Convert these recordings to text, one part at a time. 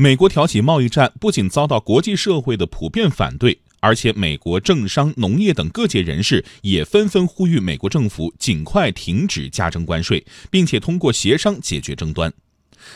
美国挑起贸易战不仅遭到国际社会的普遍反对，而且美国政商、农业等各界人士也纷纷呼吁美国政府尽快停止加征关税，并且通过协商解决争端。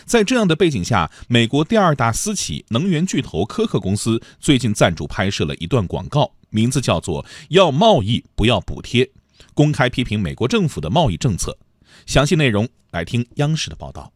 在这样的背景下，美国第二大私企能源巨头科克公司最近赞助拍摄了一段广告，名字叫做“要贸易不要补贴”，公开批评美国政府的贸易政策。详细内容来听央视的报道。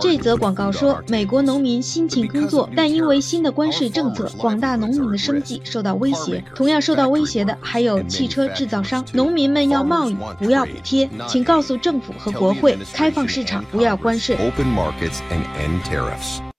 这则广告说，美国农民辛勤耕作，但因为新的关税政策，广大农民的生计受到威胁。同样受到威胁的还有汽车制造商。农民们要贸易，不要补贴，请告诉政府和国会，开放市场，不要关税。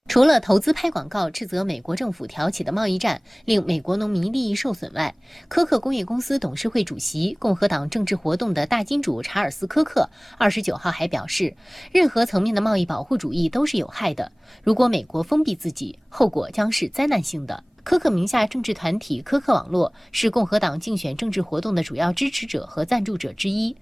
除了投资拍广告斥责美国政府挑起的贸易战令美国农民利益受损外，科克工业公司董事会主席、共和党政治活动的大金主查尔斯·科克二十九号还表示，任何层面的贸易保护主义都是有害的。如果美国封闭自己，后果将是灾难性的。科克名下政治团体科克网络是共和党竞选政治活动的主要支持者和赞助者之一，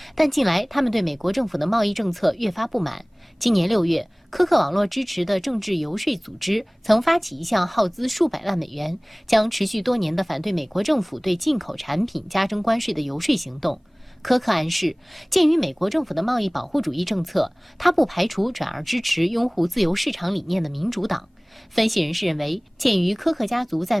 但近来他们对美国政府的贸易政策越发不满。今年六月，科克网络支持的政治游说组织曾发起一项耗资数百万美元、将持续多年的反对美国政府对进口产品加征关税的游说行动。科克暗示，鉴于美国政府的贸易保护主义政策，他不排除转而支持拥护自由市场理念的民主党。分析人士认为，鉴于科克家族在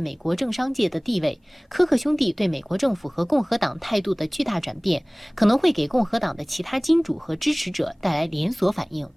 美国政商界的地位，科克兄弟对美国政府和共和党态度的巨大转变，可能会给共和党的其他金主和支持者带来连锁反应。